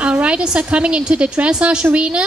Our riders are coming into the dressage arena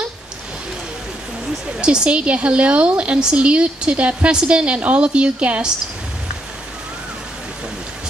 to say their hello and salute to the president and all of you guests.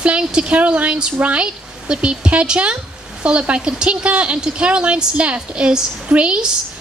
Flanked to Caroline's right would be Pedja, followed by Katinka, and to Caroline's left is Grace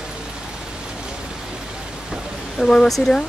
What was he doing?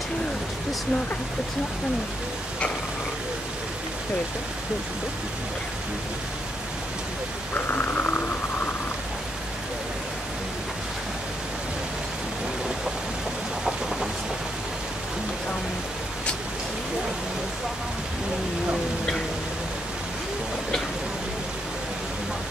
Dude, it's not, it's not funny.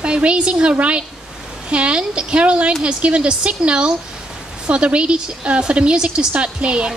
By raising her right hand, Caroline has given the signal for the uh, for the music to start playing.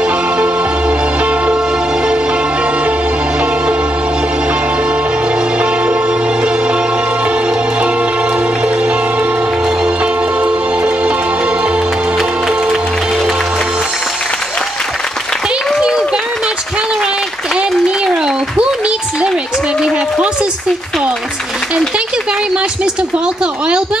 Footfalls. And thank you very much, Mr. Volker Oilba,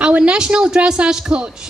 our national dressage coach.